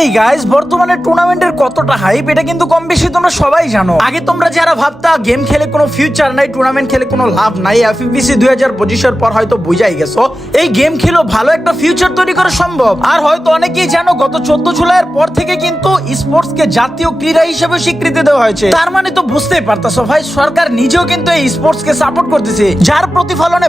এই গাইস বর্তমানে টুর্নামেন্টের কতটা হাইপ এটা কিন্তু কম বেশি তোমরা সবাই জানো। আগে তোমরা যারা ভাবতা গেম খেলে কোনো ফিউচার নাই টুর্নামেন্ট খেলে কোনো লাভ নাই এফবিসি দুই হাজার পঁচিশের পর হয়তো বুঝাই গেছো। এই গেম খেলেও ভালো একটা ফিউচার তৈরি করা সম্ভব। আর হয়তো অনেকেই জানো, গত চোদ্দ জুলাইয়ের পর থেকে কিন্তু স্পোর্টস কে জাতীয় ক্রীড়া হিসেবে স্বীকৃতি দেওয়া হয়েছে। তার মানে তো বুঝতেই পারতাছো ভাই, সরকার নিজেও কিন্তু এই স্পোর্টস কে সাপোর্ট করতেছে। যার প্রতিফলনে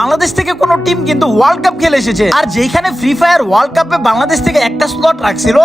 বাংলাদেশ থেকে কোনো টিম কিন্তু ওয়ার্ল্ড কাপ খেলে এসেছে। আর যেখানে ফ্রি ফায়ার ওয়ার্ল্ড কাপে বাংলাদেশ থেকে একটা স্লট রাখছিল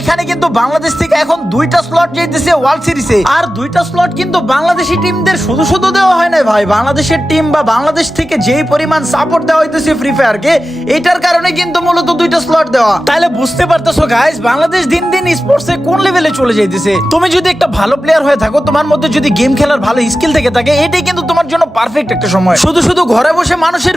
ওইখানে কিন্তু বাংলাদেশ থেকে এখন দুইটা স্লট যেতেছে ওয়ার্ল্ড সিরিজে আর দুইটা স্লট কিন্তু বাংলাদেশি টিমদের শুধু শুধু দেওয়া হয় না ভাই। বাংলাদেশের টিম বা বাংলাদেশ থেকে যেই পরিমাণ সাপোর্ট দেওয়া হইতেছে ফ্রি ফায়ারকে এটার কারণে কিন্তু মূলত দুইটা স্লট দেওয়া। তাহলে বুঝতে পারতেছো গাইস বাংলাদেশ দিন দিন স্পোর্টসে কোন লেভেলে চলে যাইতেছে? তুমি যদি একটা ভালো প্লেয়ার হয়ে থাকো, তোমার মধ্যে যদি গেম খেলার ভালো স্কিল থেকে থাকে, এটাই কিন্তু তোমার জন্য পারফেক্ট একটা সময়। শুধু শুধু ঘরে বসে মানুষের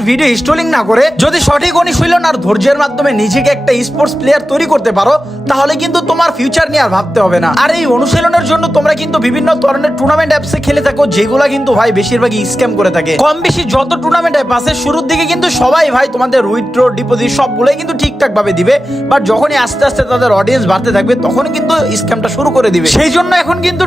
ভিডিও স্ট্রোলিং না করে, যদি সঠিক অনুশীলন আর ধৈর্যের মাধ্যমে নিজেকে একটা স্পোর্টস প্লেয়ার তৈরি করতে পারো, তাহলে কিন্তু তোমার ফিউচার নিয়ে আর ভাবতে হবে না। আর এই অনুশীলনের জন্য তোমরা কিন্তু বিভিন্ন ধরনের টুর্নামেন্ট অ্যাপসে খেলে থাকো, যেগুলা কিন্তু ভাই বেশিরভাগই স্ক্যাম করে থাকে। কম বেশি যত টুর্নামেন্ট অ্যাপ আছে, শুরুর দিকে কিন্তু সবাই ভাই তোমাদের উইথড্র ডিপোজিট সবগুলোই কিন্তু ঠিকঠাক ভাবে দিবে। বাট যখনই আস্তে আস্তে তাদের অডিয়েন্স বাড়তে থাকবে তখন কিন্তু স্ক্যামটা শুরু করে দিবে। সেই জন্য এখন কিন্তু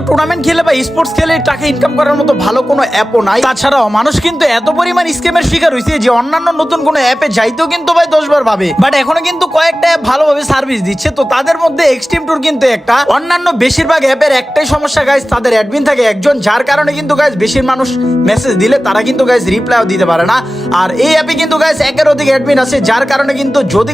টুর্নামেন্ট খেলে বা স্পোর্টস খেলে টাকা ইনকাম করার মতো ভালো কোনো অ্যাপও নাই। তাছাড়াও মানুষ কিন্তু এত পরিমাণ স্ক্যামের শিকার হয়েছে যে অন্যান্য নতুন কোনো অ্যাপে যাইতেও কিন্তু ভাই দশবার ভাবে। বাট এখনও কিন্তু কয়েকটা অ্যাপ ভালোভাবে সার্ভিস দিচ্ছে। তো তাদের মধ্যে এক্সট্রিম ট্যুর কিন্তু একটা। অন্যান্য বেশিরভাগ অ্যাপের একটাই সমস্যা গাইজ তাদের অ্যাডমিন থাকে একজন, যার কারণে কিন্তু গাইজ বেশির মানুষ মেসেজ দিলে তারা কিন্তু গাইজ রিপ্লাইও দিতে পারে না। আর এই অ্যাপে কিন্তু গাইজ একের অধিক অ্যাডমিন আছে, যার কারণে কিন্তু যদি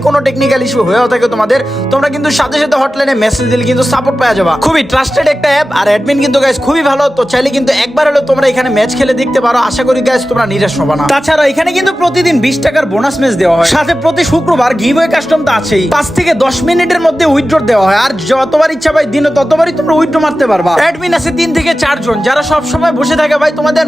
কোনো টেকনিক্যাল ইস্যু হয়েও থাকে তোমাদের, তোমরা কিন্তু সাথে সাথে হটলাইনে মেসেজ দিলে কিন্তু সাপোর্ট পাওয়া যাবে। খুবই ট্রাস্টেড একটা অ্যাপ আর অ্যাডমিন কিন্তু গাইজ খুবই ভালো, তো চাইলে কিন্তু একবার হলেও তোমরা এখানে ম্যাচ খেলে দেখতে পারো, আশা করি গাইজ তোমরা নিরাশ হবে না। তাছাড়া এখানে কিন্তু প্রতিদিন বিশ টাকার বোনাস ম্যাচ দেওয়া হয়। সাথে প্রতি শুক্রবার গিভওয়ে কাস্টম তো আছেই। পাঁচ থেকে দশ মিনিটের মধ্যে উইথড্র দেওয়া হয়। আর যতবার ইচ্ছা ভাই, দিনে ততবারই তোমরা উইথড্র মারতে পারবা। অ্যাডমিন আছে তিন থেকে চারজন। যারা সব সময় বসে থাকে ভাই, তোমাদের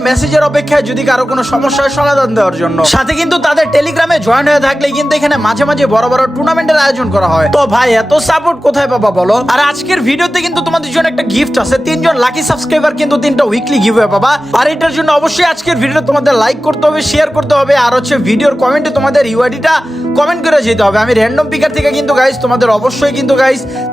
মেসেজের অপেক্ষায় যদি কারও কোনো সমস্যার সমাধান দেওয়ার জন্য। সাথে কিন্তু তাদের টেলিগ্রামে জয়েন হয়ে থাকলে কিন্তু এখানে মাঝে মাঝে বড় বড় টুর্নামেন্টের আয়োজন করা হয়। তো ভাই, এত সাপোর্ট কোথায় পাবা বলো? আর আজকের ভিডিওতে কিন্তু তোমাদের জন্য একটা গিফট আছে। তিনজন লাকি সাবস্ক্রাইবার কিন্তু তিনটা উইকলি গিভওয়ে পাবা। আর এটার জন্য অবশ্যই আজকের ভিডিও তোমাদের লাইক করতে হবে শেয়ার করতে হবে। আর হচ্ছে ভিডিওর কমেন্টে তোমাদের ইউআইডিটা কমেন্ট করে যেতে হবে। আমি র্যান্ডম পিকার থেকে কিন্তু গাইস তোমাদের অবশ্যই কিন্তু গাইস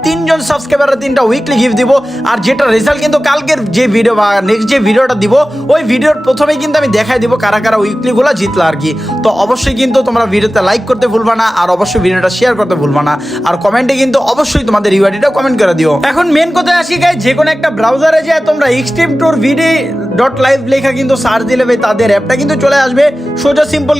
তিনজন সাবস্ক্রাইবারের তিনটা উইকলি গিফট দিব। আর যেটা রেজাল্ট কিন্তু কালকের যে ভিডিও বা নেক্সট যে ভিডিওটা দিব, ওই ভিডিওর প্রথমেই কিন্তু আমি দেখাই দিব কারা কারা উইকলি গুলো জিতলো আর কি। তো অবশ্যই কিন্তু তোমরা ভিডিওতে লাইক করতে ভুলবা না, আর অবশ্যই ভিডিওটা শেয়ার করতে ভুলবা না। আর কমেন্টে কিন্তু অবশ্যই তোমাদের ইউআইডিটা কমেন্ট করে দিও। এখন মেন কথা আসি গাইস যে কোনো একটা ব্রাউজারে যায়, তোমরা extreme tour video dot live লেখা কিন্তু সার্চ দিলে ভাই তাদের অ্যাপটা কিন্তু চলে আসবে। সোজা সিম্পল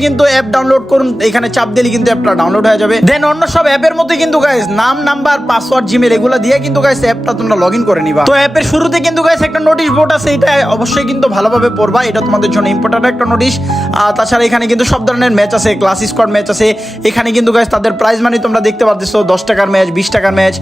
কিন্তু অ্যাপ ডাউনলোড করুন, এখানে চাপ দিলে কিন্তু অ্যাপটা ডাউনলোড হয়ে যাবে। দেন অন্য সব অ্যাপের মধ্যে কিন্তু গাইস নাম নাম্বার পাসওয়ার্ড জিমেল এগুলো দিয়ে কিন্তু গাইস অ্যাপটা তোমরা লগ ইন করে নিবা। তো অ্যাপের শুরুতে কিন্তু গাইস একটা নোটিশ বোর্ড আছে, এটা অবশ্যই কিন্তু ভালোভাবে পড়বা, এটা তোমাদের জন্য ইম্পর্টেন্ট একটা নোটিশ তাছাড়া এখানে কিন্তু সব ধরনের ম্যাচ আছে ক্লাস স্কোয়াড ম্যাচ আছে, এখানে কিন্তু গাইস তাদের প্রাইজ মানি তোমরা দেখতে পারতেছো, দশ টাকার ম্যাচ বিশ টাকার ম্যাচ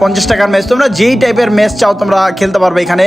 পঞ্চাশ টাকার ম্যাচ তোমরা যেই টাইপের ম্যাচ চাও তোমরা খেলতে পারবে এখানে।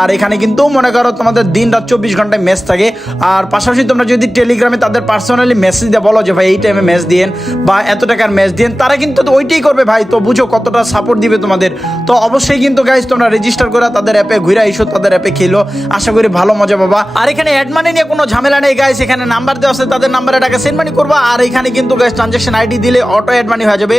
আর এখানে কিন্তু মনে করো তোমাদের দিন রাত চব্বিশ ঘন্টায় ম্যাচ থাকে। আর পাশাপাশি তোমরা যদি টেলিগ্রামে তাদের পার্সোনালি মেসেজ দিয়ে, বলো যে, ভাই, এই টাইমে ম্যাচ দিয়েন বা এত টাকার ম্যাচ দিয়েন, তারা কিন্তু ওইটাই করবে, ভাই, তো বুঝো কতটা সাপোর্ট দিবে তোমাদের। তো অবশ্যই কিন্তু গাইজ তোমরা রেজিস্টার করে তাদের অ্যাপে ঘুরে এসো, তাদের অ্যাপে খেলো। আশা করি ভালো মজা পাবা। আর এখানে অ্যাড মানি নিয়ে কোনো ঝামেলা নেই গাইজ এখানে নাম্বার দেওয়া আছে, তাদের নাম্বারে টাকা সেন্ড মানি করবা। আর এখানে কিন্তু গাইজ ট্রানজাকশন আইডি দিলে অটো অ্যাড মানি হয়ে যাবে।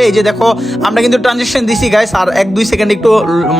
এই যে দেখো, আমরা কিন্তু ট্রানজাকশন দিছি গাইজ আর এক দুই সেকেন্ড একটু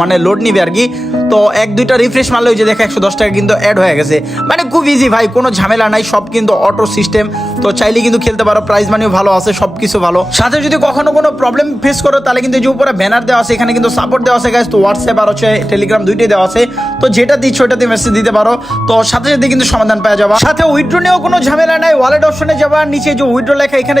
মানে লোড নিবে আর কি। তো এক, দুইটা রিফ্রেশ মারলে ওই যে দেখে একশো দশ টাকা কিন্তু অ্যাড হয়ে গেছে। মানে খুব ইজি ভাই, কোনো ঝামেলা নাই, সব কিন্তু অটো সিস্টেম তো চাইলে কিন্তু খেলতে পারো প্রাইজ মানিও ভালো আছে সব কিছু ভালো। সাথে যদি কখনো কোনো প্রবলেম ফেস করো, তাহলে কিন্তু যে উপরে ব্যানার দেওয়া আছে, এখানে কিন্তু সাপোর্ট দেওয়া আছে গাছ তো হোয়াটসঅ্যাপ আর হচ্ছে টেলিগ্রাম দুইটাই দেওয়া আছে। তো যেটা দিচ্ছ ওটাতে মেসেজ দিতে পারো। তো সাথে সাথে কিন্তু সমাধান পাওয়া যাবে। সাথে উইথড্র নিয়েও কোনো ঝামেলা নাই। ওয়ালেট অপশনে যাবা, নিচে যে উইথড্র লেখা, এখানে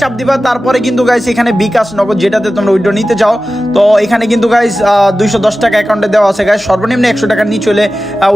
চাপ দিবা। তারপরে কিন্তু গাইস এখানে বিকাশ নগদ যেটাতে তোমরা উইড্রো নিতে চাও। তো এখানে কিন্তু গাইস দুইশো দশ টাকা অ্যাকাউন্টে দেওয়া আছে গাইস সর্বনিম্ন একশো টাকার নিচে হলে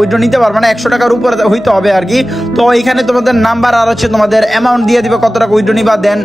উইড্রো নিতে পারবে না। একশো টাকার উপরে হইতে হবে আর কি। তো এখানে তোমাদের নাম্বার আর হচ্ছে তোমাদের অ্যামাউন্ট দিয়ে দিবে, কত টাকা উইথড্র নিবা দেন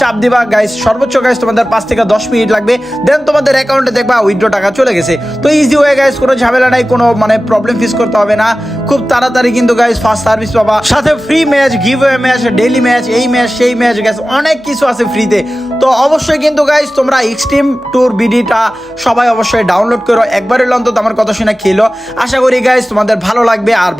চাপ দিবা। গাইস সর্বোচ্চ গাইস তোমাদের পাঁচ থেকে দশ মিনিট লাগবে। দেন তোমাদের অ্যাকাউন্টে দেখবা উইড্রো টাকা চলে গেছে। তো ইজি হয়ে গাইস কোনো ঝামেলা নাই, কোনো মানে প্রবলেম ফেস করতে হবে না। খুব তাড়াতাড়ি কিন্তু গাইস ফার্স্ট সার্ভিস পাবা। সাথে free match give match daily match এই ম্যাচ সেই ম্যাচ গাইস অনেক কিছু আছে ফ্রিতে তো অবশ্যই কিন্তু গাইস তোমরা এক্সট্রিম ট্যুর বিডিটা সবাই অবশ্যই ডাউনলোড করো। একবার অন্তত আমার কথা শুনে খেলো। আশা করি গাইস তোমাদের ভালো লাগবে আর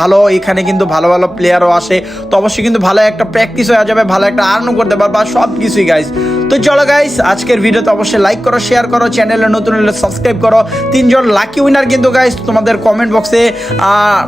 ভালো এখানে কিন্তু ভালো ভালো প্লেয়ারও আসে। তো অবশ্যই কিন্তু ভালো একটা প্র্যাকটিস হয়ে যাবে, ভালো একটা আর্নও করতে পারবা সব কিছুই গাইস তো চলো গাইস আজকের ভিডিওতে অবশ্যই লাইক করো শেয়ার করো চ্যানেলে নতুন হলে সাবস্ক্রাইব করো। তিনজন লাকি উইনার কিন্তু গাইস তোমাদের কমেন্ট বক্সে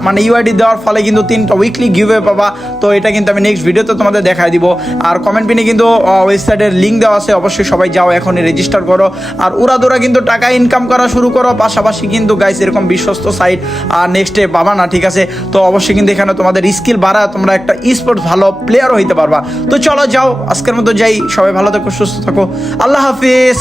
মানে ইউআইডি দেওয়ার ফলে কিন্তু তিনটা উইকলি গিভে পাবা। তো এটা কিন্তু আমি নেক্সট ভিডিওতে তোমাদের দেখাই দিব। আর কমেন্ট পিনে কিন্তু ওয়েবসাইটের লিঙ্ক দেওয়া আছে, অবশ্যই সবাই যাও এখনই রেজিস্টার করো। আর উড়াদোড়া কিন্তু টাকা ইনকাম করা শুরু করো, পাশাপাশি কিন্তু গাইস এরকম বিশ্বস্ত সাইট আর নেক্সটে পাবা না, ঠিক আছে? তো অবশ্যই কিন্তু এখানে তোমাদের স্কিল বাড়া তোমরা একটা স্পোর্টস ভালো প্লেয়ারও হইতে পারবা। তো চলো যাও, আজকের মতো যাই, সবাই ভালো থাকো, সুস্থ থাকো। আল্লাহ হাফিজ!